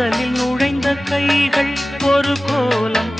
காதலில் நுழைந்த கைகள் ஒரு கோலம்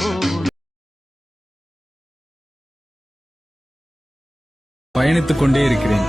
பயணித்துக் கொண்டே இருக்கிறேன்.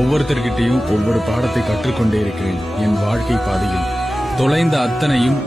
ஒவ்வொருத்தர்கிட்டையும் ஒவ்வொரு பாடத்தை கற்றுக்கொண்டே இருக்கிறேன் என் வாழ்க்கை பாதையில். தொலைந்த அத்தனையும்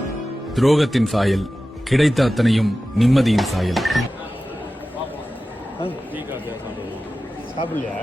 துரோகத்தின் சாயல் கிடைத்த அத்தனையும் நிம்மதியின் சாயல். சாப்பிடலையா?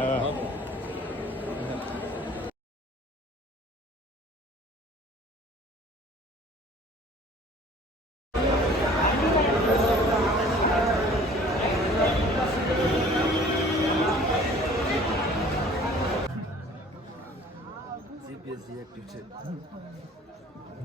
पी एस सी एक्टिव से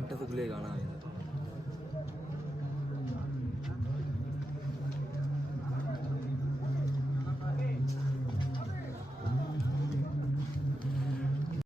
तब ले गाना है